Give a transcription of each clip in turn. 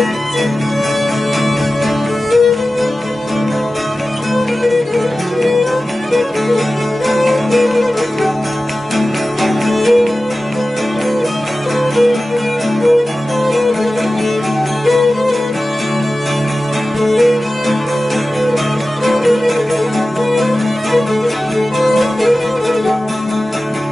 Música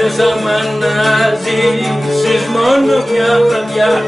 Άντε σαν να ζήσεις μόνο μια βραδιά.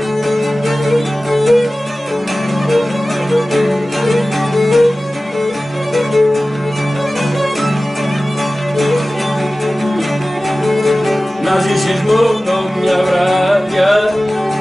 Να ζήσεις μόνο μια βράδια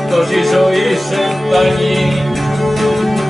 τόση ζωή σε φτάνει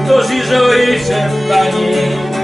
τόση ζωή σε φτάνει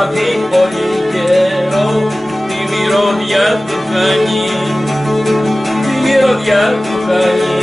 Αφήρω το παθή πολύ καιρό τη μυρωδιά του χάνει τη μυρωδιά του χάνει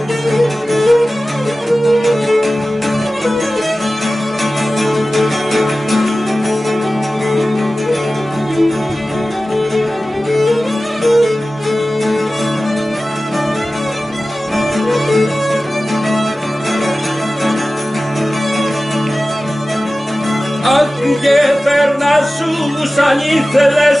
και περνάς σου σαν ήθελες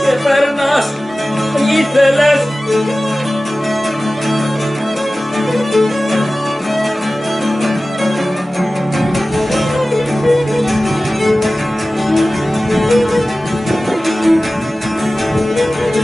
και περνάς ήθελες.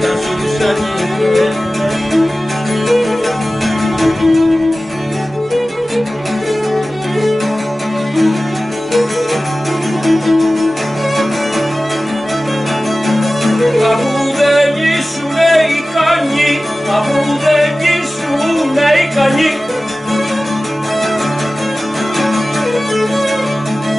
Να σου σαν ήθελες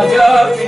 Raja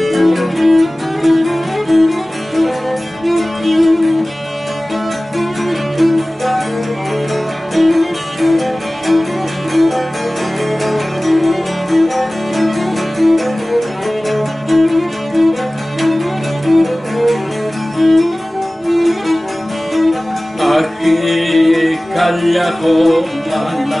κομμάνα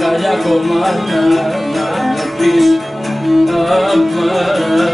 Καλιά κομμάνα να με πεις Αμάνα,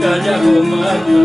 καλιά κομμάνα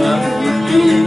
να με πεις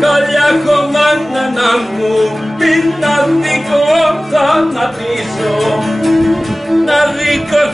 Καλιά κομμάνα να μου πει να δικό θα να πείσω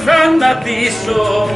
θανατήσω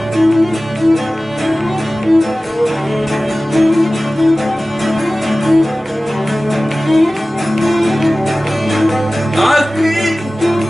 Αχ,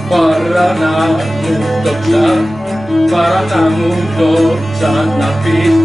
παρανά μου το ξα, παρανά μου το ξαναπείς.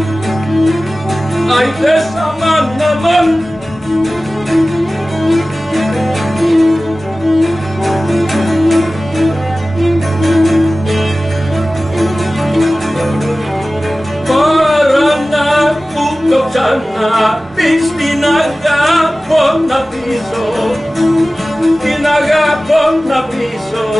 Αϊ, θες αμάν, αμάν,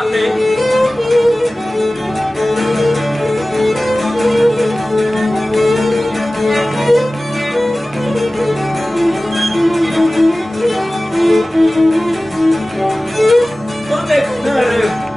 πετάνε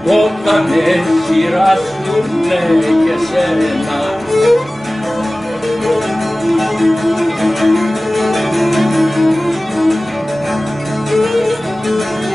όταν χειράσουνε και σένα.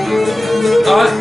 Thank Αχ,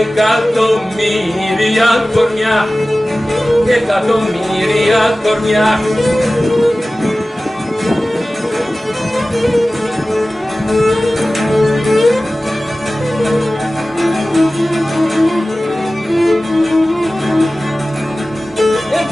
εκατομμύρια κορμιά, εκατομμύρια κορμιά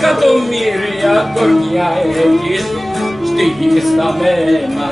εκατομμύρια κορμιά έχεις στη γη σταμένα.